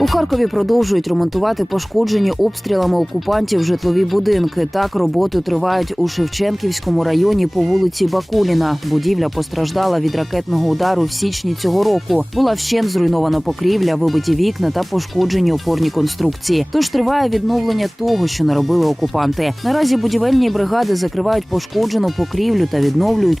У Харкові продовжують ремонтувати пошкоджені обстрілами окупантів житлові будинки. Так роботи тривають у Шевченківському районі по вулиці Бакуліна. Будівля постраждала від ракетного удару в січні цього року. Була вщент зруйнована покрівля, вибиті вікна та пошкоджені опорні конструкції. Тож триває відновлення того, що наробили окупанти. Наразі будівельні бригади закривають пошкоджену покрівлю та відновлюють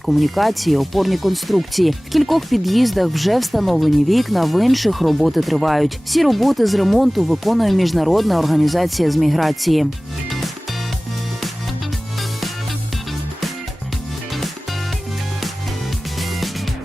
комунікації, опорні конструкції. В кількох під'їздах вже встановлені вікна, в інших роботи тривають. Всі роботи з ремонту виконує міжнародна організація з міграції.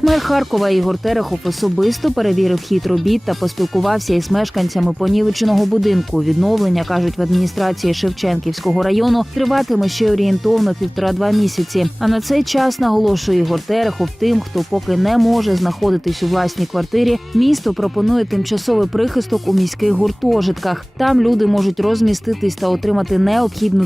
Мер Харкова Ігор Терехов особисто перевірив хід робіт та поспілкувався із мешканцями понівеченого будинку. Відновлення кажуть в адміністрації Шевченківського району триватиме ще орієнтовно півтора-два місяці. А на цей час наголошує Ігор Терехов тим, хто поки не може знаходитись у власній квартирі. Місто пропонує тимчасовий прихисток у міських гуртожитках. Там люди можуть розміститись та отримати необхідну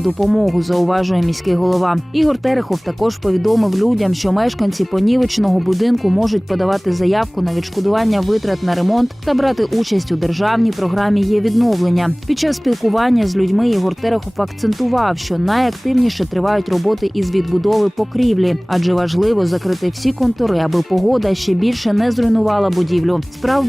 допомогу. Зауважує міський голова. Ігор Терехов також повідомив людям, що мешканці понівеченого будинку можуть подавати заявку на відшкодування витрат на ремонт та брати участь у державній програмі є відновлення. Під час спілкування з людьми Ігор Терехов акцентував, що найактивніше тривають роботи із відбудови покрівлі, адже важливо закрити всі контури, аби погода ще більше не зруйнувала будівлю. Справ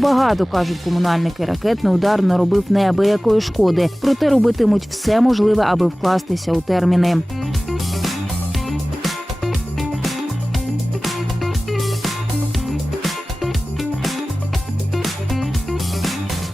багато кажуть комунальники. Ракетний удар наробив неабиякої шкоди, проте робитимуть все можливе, аби вкластися у терміни.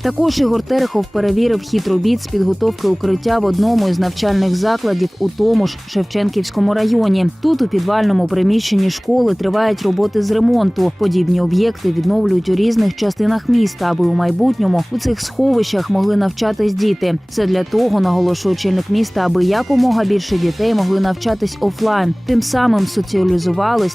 Також Ігор Терехов перевірив хід робіт з підготовки укриття в одному із навчальних закладів у тому ж Шевченківському районі. Тут у підвальному приміщенні школи тривають роботи з ремонту. Подібні об'єкти відновлюють у різних частинах міста, аби у майбутньому у цих сховищах могли навчатись діти. Це для того, наголошує очільник міста, аби якомога більше дітей могли навчатись офлайн, тим самим соціалізувались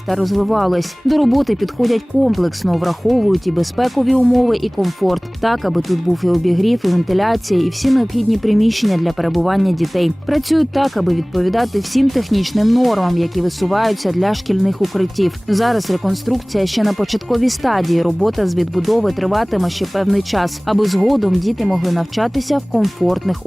та розвивались. До роботи підходять комплексно, враховують і безпекові умови, і комфорт, так аби тут був і обігрів, і вентиляція, і всі необхідні приміщення для перебування дітей. Працюють так, аби відповідати всім технічним нормам, які висуваються для шкільних укриттів. Зараз реконструкція ще на початковій стадії. Робота з відбудови триватиме ще певний час, аби згодом діти могли навчатися в комфортних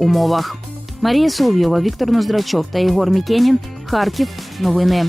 умовах. Марія Соловйова, Віктор Ноздрачов та Ігор Мікенін. Харків. Новини.